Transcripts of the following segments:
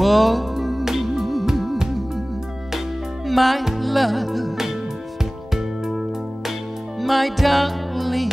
Whoa, my love, my darling,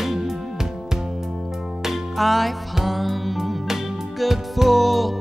I've hungered for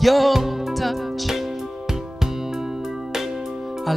your touch. A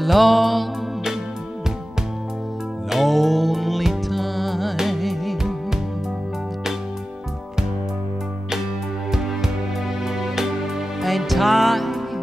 And time.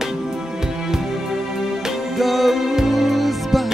Goes by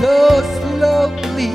so slowly,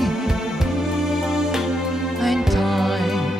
and time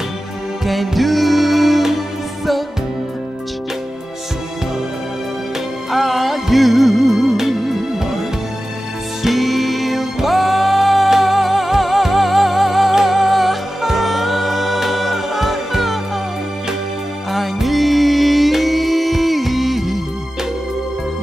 can do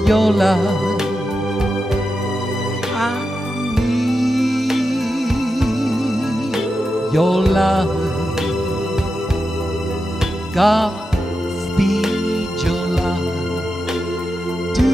your love. I need your love. God speed your love to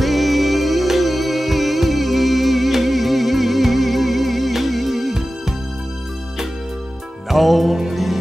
me. Lonely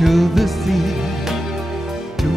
to the sea, to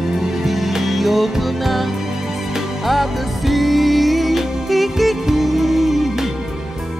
the open arms of the sea.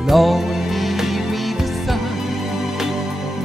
Lonely riverside,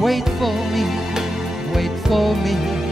wait for me, wait for me.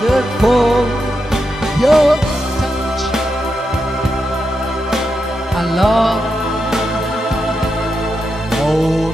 wonderful your touch. I love. Oh.